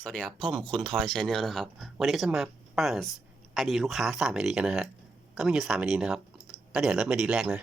สวัสดีครับผมคุณทอยชาแนลนะครับ วันนี้ก็จะมาเปิดไอดีลูกค้า3ไอดีกันนะฮะ ก็มีอยู่3ไอดีนะครับ ก็เดี๋ยวเริ่มไอดีแรกนะ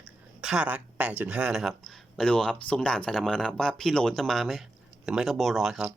ค่ารัก 8.5 นะครับ มาดูครับซุ่มด่านไซตามะนะครับ ว่าพี่โลนจะมาไหม หรือไม่ก็โบรอยครับ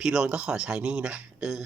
พี่โลนก็ขอใช้นี่นะ เออ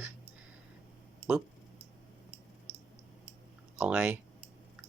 ปึ๊บ เอาไง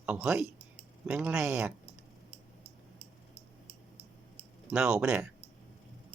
เอาเฮ้ย แม่งแหลก เน่าปะเนี่ย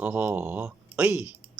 โอ้โห เอ้ย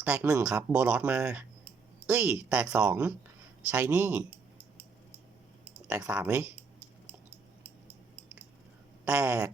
แตกหนึ่งครับ โบลอสมา เอ้ย แตกสองใช้นี่ แตกสามไหม แตก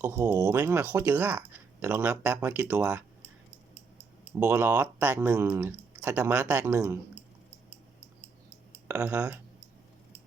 โอ้โห แม่งมาโคตรเยอะอะเดี๋ยวลองนับแป๊บว่ากี่ตัว โบลอสแตกหนึ่งไซตามะแตกหนึ่งอ่าฮะ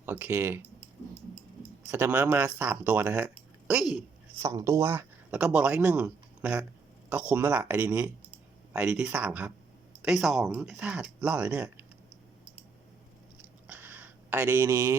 โอเคไซตามะมาสามตัวนะฮะ เอ้ยสองตัว แล้วก็โบลอสอีกหนึ่งนะฮะ ก็คุ้มแล้วล่ะไอดีนี้ ไอดีที่สามครับไอสองไอ้สัตว์รอดเลยเนี่ยไอดีนี้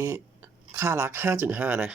ค่ารักห้าจุดห้านะ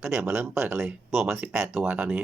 ก็เดี๋ยวมาเริ่มเปิดกันเลย บวกมาสิบแปดตัวตอนนี้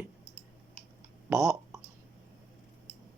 เปาะ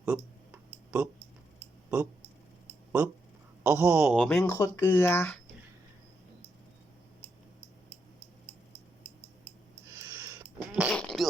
ปึ๊บปึ๊บปึ๊บปึ๊บ โอ้โห แม่งโคตรเกลือ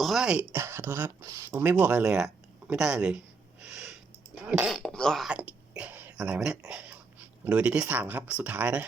เฮ้ยขอโทษครับผมไม่บวกอะไรเลยอะ ไม่ได้เลย อะไรวะเนี่ย ดูดีที่สามครับ สุดท้ายนะ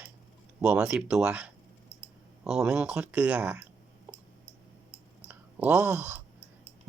บวกมาสิบตัว โอ้แม่งโคตรเกลือ โอ้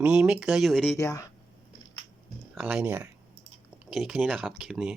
มีไม่เกลืออยู่ไอดีเดียว อะไรเนี่ยแค่นี้แค่นี้แหละครับ คลิปนี้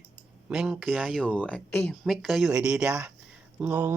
แม่งเกลืออยู่ เอ้ยไม่เกลืออยู่ไอดีเดียวงง